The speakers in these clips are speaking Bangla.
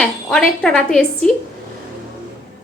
হ্যাঁ অনেকটা রাতে এসছি।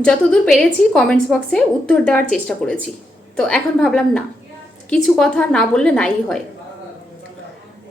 যতদূর পেরেছি কমেন্টস বক্সে উত্তর দেওয়ার চেষ্টা করেছি। তো এখন ভাবলাম, না, কিছু কথা না বললে নাই হয়।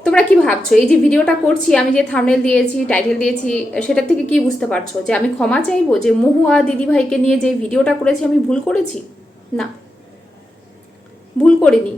তোমরা কি ভাবছ? এই যে ভিডিওটা করছি, আমি যে থামনেল দিয়েছি টাইটেল দিয়েছি সেটা থেকে কি বুঝতে পারছ? যে আমি ক্ষমা চাইব? যে মহুয়া দিদিভাইকে নিয়ে যে ভিডিওটা করেছি, আমি ভুল করেছি? না। ভুল করিনি।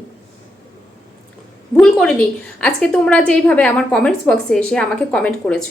ভুল করিনি। আজকে তোমরা যেইভাবে আমার কমেন্টস বক্সে এসে আমাকে কমেন্ট করেছ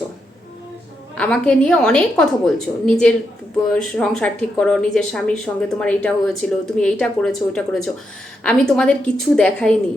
আমাকে নিয়ে অনেক কথা বলছো। নিজের সংসার ঠিক করো, নিজের স্বামীর সঙ্গে তোমার এইটা হয়েছিল, তুমি এইটা করেছ, ওইটা করেছ। আমি তোমাদের কিচ্ছু দেখাইনি।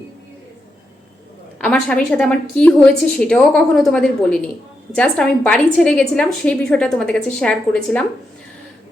আমার স্বামীর সাথে আমার কি হয়েছে সেটাও কখনো তোমাদের বলিনি। জাস্ট আমি বাড়ি ছেড়ে গেছিলাম, সেই বিষয়টা তোমাদের কাছে শেয়ার করেছিলাম।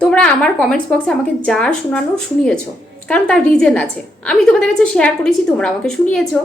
তোমরা আমার কমেন্টস বক্সে আমাকে যা শোনানো শুনিয়েছো, কারণ তার রিজন আছে। আমি তোমাদের কাছে শেয়ার করেছি, তোমরা আমাকে শুনিয়েছো।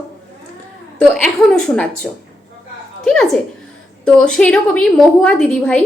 তো এখনও শোনাচ্ছ। ঠিক আছে? তো সেই রকমই মহুয়া দিদিভাই,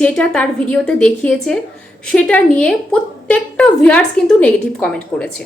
যেটা তার ভিডিওতে দেখিয়েছে, সেটা নিয়ে প্রত্যেকটা ভিউয়ার্স কিন্তু নেগেটিভ কমেন্ট করেছে।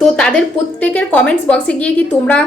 তো তাদের প্রত্যেকের কমেন্টস বক্সে গিয়ে কি তোমরা,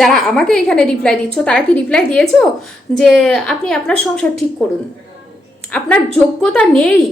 যারা আমাকে এখানে রিপ্লাই দিচ্ছ, তারা কি রিপ্লাই দিয়েছ? যে আপনি আপনার সংসার ঠিক করুন। আপনার যোগ্যতা নেই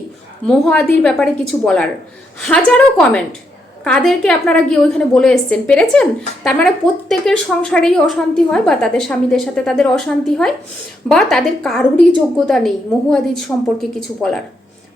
মহুয়াদির ব্যাপারে কিছু বলার। হাজারো কমেন্ট কাদেরকে আপনারা গিয়ে ওইখানে বলে এসছেন, পেরেছেন? তার মানে প্রত্যেকের সংসারেই অশান্তি হয় বা তাদের স্বামীদের সাথে তাদের অশান্তি হয় বা তাদের কারোরই যোগ্যতা নেই মহুয়াদির সম্পর্কে কিছু বলার।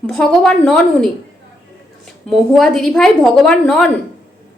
ভগবান নন উনি। মহুয়া দিদিভাই ভগবান নন।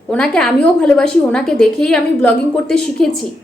ওনাকে আমিও ভালোবাসি, ওনাকে দেখেই আমি ব্লগিং করতে শিখেছি।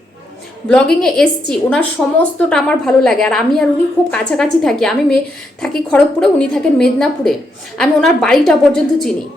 ব্লগিংয়ে এসছি, ওনার সমস্তটা আমার ভালো লাগে। আর আমি আর উনি খুব কাছাকাছি থাকি। আমি মে থাকি খড়গপুরে, উনি থাকেন মেদিনীপুরে। আমি ওনার বাড়িটা পর্যন্ত চিনি।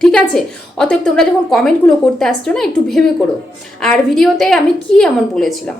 ঠিক আছে? অতএব তোমরা যখন কমেন্টগুলো করতে আসছো না, একটু ভেবে করো। আর ভিডিওতে আমি কি এমন বলেছিলাম?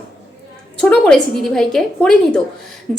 ছোট করেছি দিদিভাইকে, করিনি তো।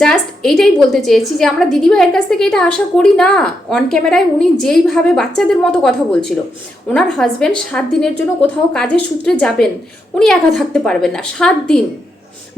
জাস্ট এইটাই বলতে চেয়েছি যে, আমরা দিদিভাইয়ের কাছ থেকে এটা আশা করি না। অন ক্যামেরায় উনি যেইভাবে বাচ্চাদের মতো কথা বলছিল। ওনার হাজব্যান্ড সাত দিনের জন্য কোথাও কাজের সূত্রে যাবেন। উনি একা থাকতে পারবেন না। সাত দিন।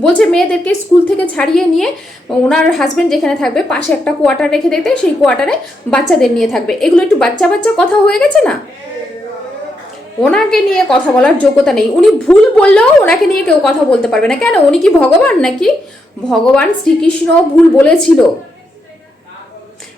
বলছে মেয়েদেরকে স্কুল থেকে ছাড়িয়ে নিয়ে ওনার হাজব্যান্ড যেখানে থাকবে পাশে একটা কোয়ার্টার রেখে দিতে, সেই কোয়ার্টারে বাচ্চাদের নিয়ে থাকবে। এগুলো একটু বাচ্চা বাচ্চা কথা হয়ে গেছে না? ওনাকে নিয়ে কথা বলার যোগ্যতা নেই। উনি ভুল বললেও ওনাকে নিয়ে কেউ কথা বলতে পারবে না। কেন? উনি কি ভগবান নাকি? ভগবান শ্রীকৃষ্ণ ভুল বলেছিল।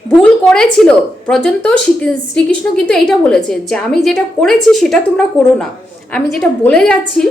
ভুল করেছিল। পর্যন্ত শ্রী- শ্রীকৃষ্ণ কিন্তু এইটা বলেছে যে, আমি যেটা করেছি সেটা তোমরা করো না। আমি যেটা বলে যাচ্ছি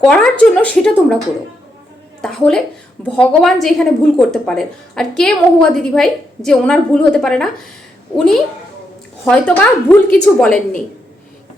করার জন্য সেটা তোমরা করো। তাহলে ভগবান যে এখানে ভুল করতে পারেন। আর কে মহুয়া দিদি ভাই? যে ওনার ভুল হতে পারে না। উনি হয়তোবা ভুল কিছু বলেননি,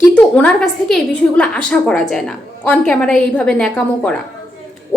কিন্তু ওনার কাছ থেকে এই বিষয়গুলো আশা করা যায় না। অন ক্যামেরায় এইভাবে ন্যাকামো করা।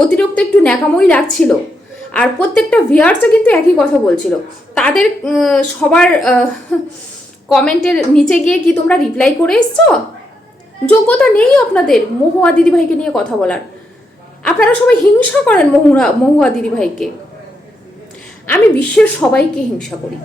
অতিরিক্ত একটু ন্যাকামোই লাগছিল। আর প্রত্যেকটা ভিয়ার্সও কিন্তু একই কথা বলছিল। তাদের সবার কমেন্টের নিচে গিয়ে কি তোমরা রিপ্লাই করে এসছো? যোগ্যতা নেই আপনাদের মহুয়া দিদিভাইকে নিয়ে কথা বলার। আপনারা সবাই হিংসা করেন মহুয়া মহুয়া দিদিভাইকে। আমি বিশ্বের সবাইকে হিংসা করি।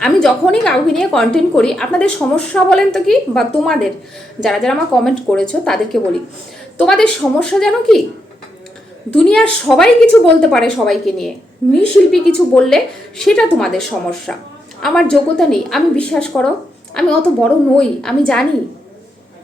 আমি যখনই কাউকে নিয়ে কন্টেন্ট করি, আপনাদের সমস্যা বলেন তো কি? বা তোমাদের, যারা যারা আমার কমেন্ট করেছ, তাদেরকে বলি। তোমাদের সমস্যা যেন কি? দুনিয়ার সবাই কিছু বলতে পারে সবাইকে নিয়ে। নৃশিল্পী কিছু বললে সেটা তোমাদের সমস্যা। আমার যোগ্যতা নেই, আমি বিশ্বাস করো, আমি অত বড় নই, আমি জানি।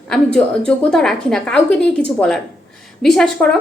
আমি যোগ্যতা রাখি না, কাউকে নিয়ে কিছু বলার। বিশ্বাস করো,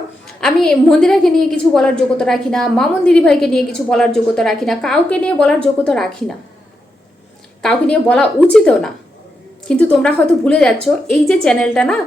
আমি মন্দিরাকে নিয়ে কিছু বলার যোগ্যতা রাখি না মামন দিদিভাইকে নিয়ে কিছু বলার যোগ্যতা রাখি না, কাউকে নিয়ে বলার যোগ্যতা রাখি না। কাউকে নিয়ে বলা উচিতও না। কিন্তু তোমরা হয়তো ভুলে যাচ্ছ, এই যে চ্যানেলটা না,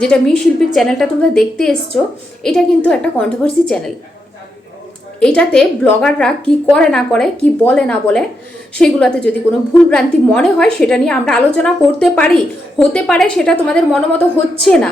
যেটা মি শিল্পীর চ্যানেলটা তোমরা দেখতে এসছো, এটা কিন্তু একটা কন্ট্রোভার্সি চ্যানেল। এইটাতে ব্লগাররা কি করে না করে, কি বলে না বলে সেইগুলোতে যদি কোনো ভুলভ্রান্তি মনে হয়, সেটা নিয়ে আমরা আলোচনা করতে পারি। হতে পারে সেটা তোমাদের মনোমতো হচ্ছে না।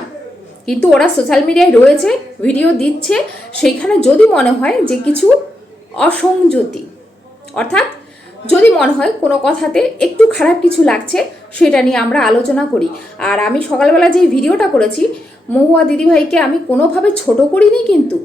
কিন্তু ওরা সোশ্যাল মিডিয়ায় রয়েছে ভিডিও দিচ্ছে। সেইখানে যদি মনে হয় যে কিছু অসংযতি, অর্থাৎ যদি মনে হয় কোনো কথাতে একটু খারাপ কিছু লাগছে, সেটা নিয়ে আমরা আলোচনা করি। আর আমি সকালবেলা যে ভিডিওটা করেছি, মহুয়া দিদিভাইকে আমি কোনোভাবে ছোট করিনি কিন্তু।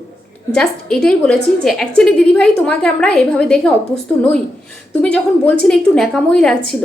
জাস্ট এটাই বলেছি যে অ্যাকচুয়ালি দিদিভাই তোমাকে আমরা এভাবে দেখে অভ্যস্ত নই। তুমি যখন বলছিলে একটু ন্যাকামোই লাগছিল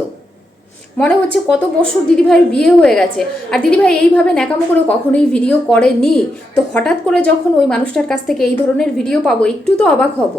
মনে হচ্ছে কত বছর দিদিভাইয়ের বিয়ে হয়ে গেছে। আর দিদিভাই এইভাবে ন্যাকামো করে কখনোই ভিডিও করেনি। তো হঠাৎ করে যখন ওই মানুষটার কাছ থেকে এই ধরনের ভিডিও পাবো, একটু তো অবাক হব।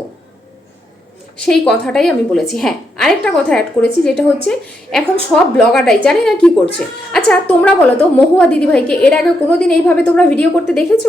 সেই কথাটাই আমি বলেছি। হ্যাঁ আরেকটা কথা অ্যাড করেছি, যেটা হচ্ছে এখন সব ব্লগাররাই জানি না কি করছে। আচ্ছা তোমরা বলো তো, মহুয়া দিদিভাইকে এর আগে কোনো দিন এইভাবে তোমরা ভিডিও করতে দেখেছ?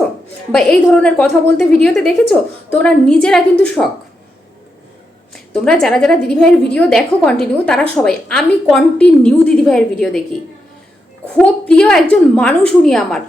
বা এই ধরনের কথা বলতে ভিডিওতে দেখেছ? তোমরা নিজেরা কিন্তু শখ তোমরা যারা যারা দিদিভাইয়ের ভিডিও দেখো কন্টিনিউ তারা সবাই, আমি কন্টিনিউ দিদিভাইয়ের ভিডিও দেখি। খুব প্রিয় একজন মানুষ উনি আমার।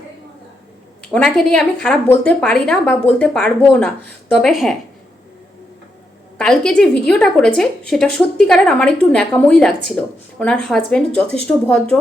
ওনাকে নিয়ে আমি খারাপ বলতে পারি না বা বলতে পারবও না। তবে হ্যাঁ কালকে যে ভিডিওটা করেছে, সেটা সত্যিকারের আমার একটু ন্যাকামোই লাগছিল। ওনার হাজব্যান্ড যথেষ্ট ভদ্র।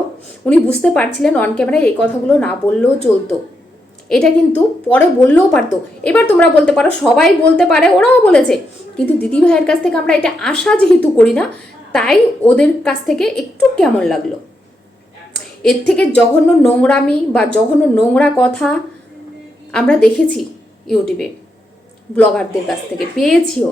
উনি বুঝতে পারছিলেন অন ক্যামেরায় এই কথাগুলো না বললেও চলতো। এটা কিন্তু পরে বললেও পারতো। এবার তোমরা বলতে পারো, সবাই বলতে পারে, ওরাও বলেছে। কিন্তু দিদি ভাইয়ের কাছ থেকে আমরা এটা আশা যেহেতু করি না, তাই ওদের কাছ থেকে একটু কেমন লাগল? এর থেকে জঘন্য নোংরামি বা জঘন্য নোংরা কথা আমরা দেখেছি ইউটিউবে, ব্লগারদের কাছ থেকে, পেয়েছিও।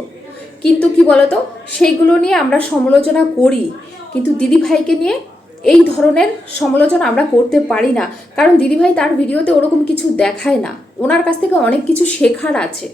কিন্তু কি বলতো, সেইগুলো নিয়ে আমরা সমালোচনা করি। কিন্তু দিদিভাইকে নিয়ে এই ধরনের সমালোচনা আমরা করতে পারি না। কারণ দিদিভাই তার ভিডিওতে ওরকম কিছু দেখায় না। ওনার কাছ থেকে অনেক কিছু শেখার আছে।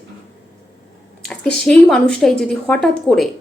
আজকে সেই মানুষটাই যদি হঠাৎ করে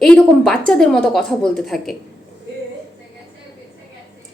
এই রকম বাচ্চাদের মতো কথা বলতে থাকে।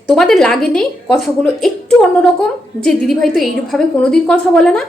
তোমাদের লাগেনি কথাগুলো একটু অন্যরকম? যে দিদিভাই তো এইভাবে কোনোদিন কথা বলে না।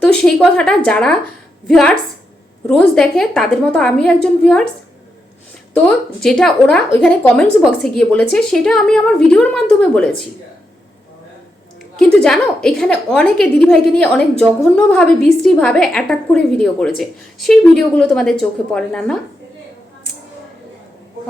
তো সেই কথাটা যারা ভিউয়ার্স রোজ দেখে, তাদের মতো আমি একজন ভিউয়ার্স তো যেটা ওরা ওইখানে কমেন্টস বক্সে গিয়ে বলেছে, সেটা আমি আমার ভিডিওর মাধ্যমে বলেছি। কিন্তু জানো, এখানে অনেকে দিদিভাইকে নিয়ে অনেক জঘন্যভাবে বিশ্রীভাবে অ্যাটাক করে ভিডিও করেছে। সেই ভিডিওগুলো তোমাদের চোখে পড়ে না না?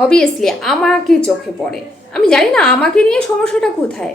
অবভিয়াসলি আমাকে চোখে পড়ে। আমি জানি না, আমাকে নিয়ে সমস্যাটা কোথায়?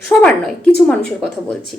সবার নয়, কিছু মানুষের কথা বলছি।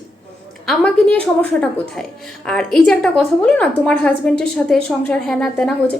আমাকে নিয়ে সমস্যাটা কোথায়? আর এই যে একটা কথা বলো না, তোমার হাজবেন্ডের সাথে সংসার হ্যানা তেনা হয়েছে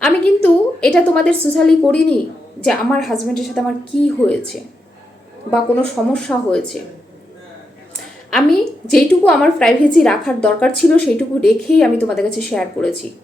আমি কিন্তু এটা তোমাদের সোশ্যালি করিনি যে আমার হাজব্যান্ডের সাথে আমার কি হয়েছে বা কোনো সমস্যা হয়েছে। আমি যেইটুকু আমার প্রাইভেসি রাখার দরকার ছিল সেইটুকু রেখেই আমি তোমাদের কাছে শেয়ার করেছি।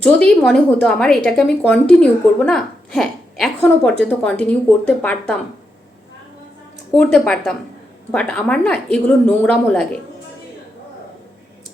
যদি মনে হতো আমার এটাকে আমি কন্টিনিউ করব না হ্যাঁ এখনও পর্যন্ত কন্টিনিউ করতে পারতাম। করতে পারতাম। বাট আমার না এগুলো নোংরামও লাগে।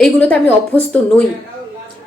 এগুলোতে আমি অভ্যস্ত নই।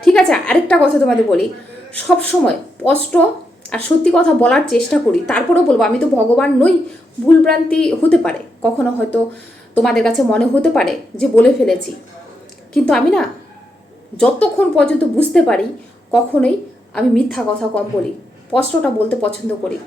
ঠিক আছে, আরেকটা কথা তোমাদের বলি। সব সময় স্পষ্ট আর সত্যি কথা বলার চেষ্টা করি, তারপরেও বলব, আমি তো ভগবান নই, ভুলভ্রান্তি হতে পারে। কখনো হয়তো তোমাদের কাছে মনে হতে পারে যে বলে ফেলেছি। কিন্তু আমি না, যতক্ষণ পর্যন্ত বুঝতে পারি, কখনোই আমি মিথ্যা কথা কম বলি, স্পষ্টটা বলতে পছন্দ করি।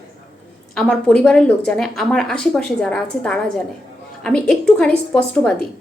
আমার পরিবারের লোক জানে, আমার আশেপাশে যারা আছে তারা জানে। আমি একটুখানি স্পষ্টবাদী।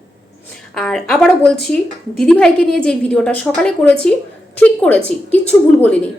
আর আবারও বলছি, দিদিভাইকে নিয়ে যে ভিডিওটা সকালে করেছি, ঠিক করেছি, কিচ্ছু ভুল বলিনি।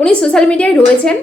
উনি সোশ্যাল মিডিয়ায় রয়েছেন,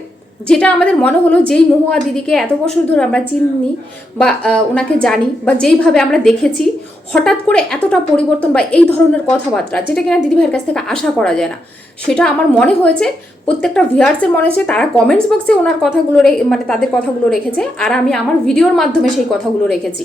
যেটা আমাদের মনে হলো যেই মহুয়া দিদিকে এত বছর ধরে আমরা চিনি বা ওনাকে জানি বা যেইভাবে আমরা দেখেছি, হঠাৎ করে এতটা পরিবর্তন বা এই ধরনের কথাবার্তা, যেটা কিনা দিদিভাইয়ের কাছ থেকে আশা করা যায় না। সেটা আমার মনে হয়েছে, প্রত্যেকটা ভিউয়ার্সের মনে হয়েছে, তারা কমেন্টস বক্সে ওনার কথাগুলো মানে তাদের কথাগুলো রেখেছে, আর আমি আমার ভিডিওর মাধ্যমে সেই কথাগুলো রেখেছি।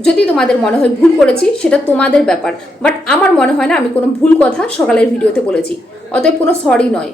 যদি তোমাদের মনে হয় ভুল করেছি, সেটা তোমাদের ব্যাপার। বাট আমার মনে হয় না, আমি কোনো ভুল কথা সকালের ভিডিওতে বলেছি। অতএব কোনো সরি নয়।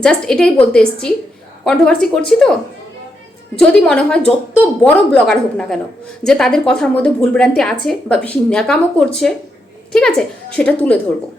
জাস্ট এটাই বলতে এসছি। কন্ট্রোভার্সি করছি তো? যদি মনে হয় যত বড় ব্লগার হোক না কেন, যে তাদের কথার মধ্যে ভুলভ্রান্তি আছে বা বেশি ন্যাকামো করছে, ঠিক আছে? সেটা তুলে ধরবো।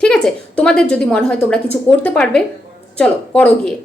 ঠিক আছে? তোমাদের যদি মনে হয় তোমরা কিছু করতে পারবে, চলো, করো গিয়ে।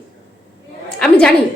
আমি জানি,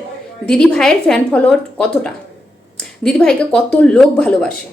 দিদি ভাইয়ের ফ্যান ফলোয়ার কতটা। দিদি ভাইকে কত লোক ভালোবাসে,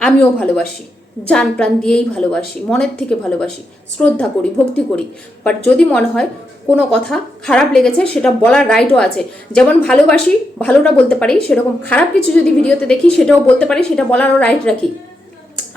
আমিও ভালোবাসি, জান প্রাণ দিয়েই ভালোবাসি, মনের থেকে ভালোবাসি, শ্রদ্ধা করি, ভক্তি করি। বাট যদি মনে হয় কোনো কথা খারাপ লেগেছে, সেটা বলার রাইটও আছে। যেমন ভালোবাসি, ভালোটা বলতে পারি, সেরকম খারাপ কিছু যদি ভিডিওতে দেখি, সেটাও বলতে পারি, সেটা বলারও রাইট রাখি।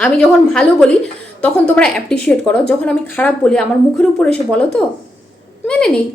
আমি যখন ভালো বলি, তখন তোমরা অ্যাপ্রিসিয়েট করো। যখন আমি খারাপ বলি, আমার মুখের উপর এসে বলো তো, মেনে নেই।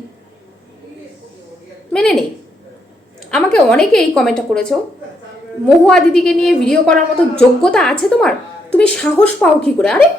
মেনে নেই। আমাকে অনেকে এই কমেন্টটা করেছ মহুয়া দিদিকে নিয়ে ভিডিও করার মতো যোগ্যতা আছে তোমার? তুমি সাহস পাও কি করে? আরে,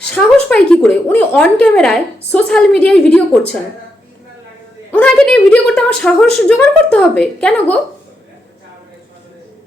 সাহস পাই কি করে? উনি অন ক্যামেরায় সোশ্যাল মিডিয়ায় ভিডিও করছেন। ওনাকে নিয়ে ভিডিও করতে আমার সাহস জোগাড় করতে হবে। কেন গো?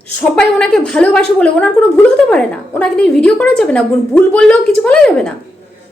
সবাই ওনাকে ভালোবাসে বলে ওনার কোনো ভুল হতে পারে না। ওনাকে নিয়ে ভিডিও করা যাবে না। ভুল- বললেও কিছু বলা যাবে না।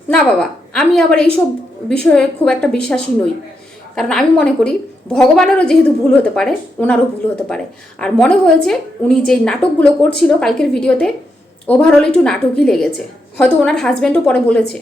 না বাবা, আমি আবার এইসব বিষয়ে খুব একটা বিশ্বাসী নই। কারণ আমি মনে করি ভগবানেরও যেহেতু ভুল হতে পারে, ওনারও ভুল হতে পারে। আর মনে হয়েছে উনি যেই নাটকগুলো করছিল কালকের ভিডিওতে ওভারঅল একটু নাটকই লেগেছে। হয়তো ওনার হাজব্যান্ডও পরে বলেছে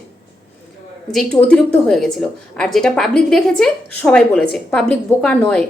যে একটু অতিরিক্ত হয়ে গেছিল। আর যেটা পাবলিক দেখেছে, সবাই বলেছে পাবলিক বোকা নয়।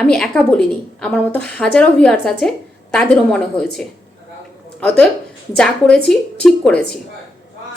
আমি একা বলিনি, আমার মতো হাজারো ভিউয়ার্স আছে, তাদেরও মনে হয়েছে। অতএব যা করেছি, ঠিক করেছি।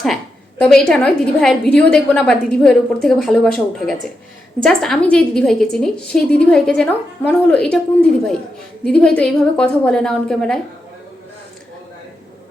হ্যাঁ তবে এটা নয়, দিদিভাইয়ের ভিডিও দেখব না বা দিদিভাইয়ের উপর থেকে ভালোবাসা উঠে গেছে। জাস্ট আমি যেই দিদিভাইকে চিনি, সেই দিদিভাইকে যেন মনে হলো এটা কোন দিদিভাই? দিদিভাই তো এইভাবে কথা বলে না অন ক্যামেরায়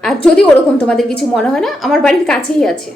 আর যদি ওরকম তোমাদের কিছু মনে হয় না, আমার বাড়ির কাছেই আছে।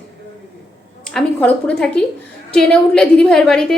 আমি খড়গপুরে থাকি, ট্রেনে উঠলে দিদিভাইয়ের বাড়িতে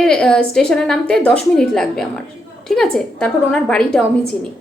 স্টেশনে নামতে দশ মিনিট লাগবে আমার, ঠিক আছে? তারপর ওনার বাড়িটাও আমি চিনি।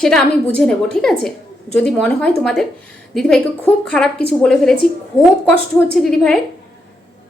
সেটা আমি বুঝে নেব, ঠিক আছে? যদি মনে হয় তোমাদের, দিদিভাইকে খুব খারাপ কিছু বলে ফেলেছি, খুব কষ্ট হচ্ছে দিদিভাইয়ের।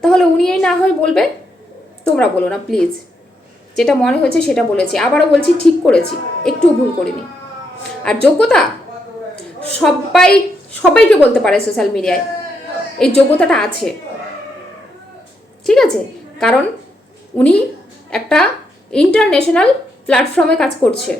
তাহলে উনি এই না হয় বলবে, তোমরা বলো না প্লিজ যেটা মনে হয়েছে সেটা বলেছি। আবারও বলছি, ঠিক করেছি। একটু ভুল করিনি। আর যোগ্যতা? সবাই সবাইকে বলতে পারে সোশ্যাল মিডিয়ায় এই যোগ্যতাটা আছে। ঠিক আছে? কারণ উনি একটা ইন্টারন্যাশনাল প্ল্যাটফর্মে কাজ করছে।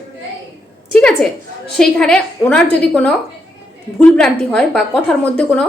ঠিক আছে? সেইখানে ওনার যদি কোনো ভুলভ্রান্তি হয় বা কথার মধ্যে কোনো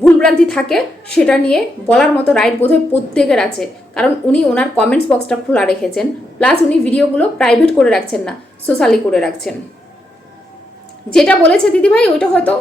ভুলভ্রান্তি থাকে, সেটা নিয়ে বলার মতো রাইট বোধহয় প্রত্যেকের আছে। কারণ উনি ওনার কমেন্টস বক্সটা খোলা রেখেছেন প্লাস উনি ভিডিওগুলো প্রাইভেট করে রাখছেন না সোশ্যালি করে রাখছেন। যেটা বলেছে দিদিভাই, ওইটা হয়তো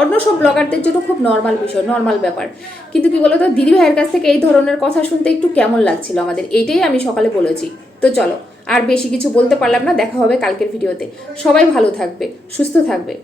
অন্য সব ব্লগারদের জন্য খুব নর্মাল বিষয় নর্মাল ব্যাপার। কিন্তু কি বলতো, দিদিভাইয়ের কাছ থেকে এই ধরনের কথা শুনতে একটু কেমন লাগছিল আমাদের? এইটাই আমি সকালে বলেছি। তো চলো, আর বেশি কিছু বলতে পারলাম না, দেখা হবে কালকের ভিডিওতে। সবাই ভালো থাকবে, সুস্থ থাকবে।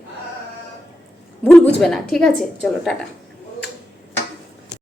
ভুল বুঝবে না, ঠিক আছে? চলো, টাটা।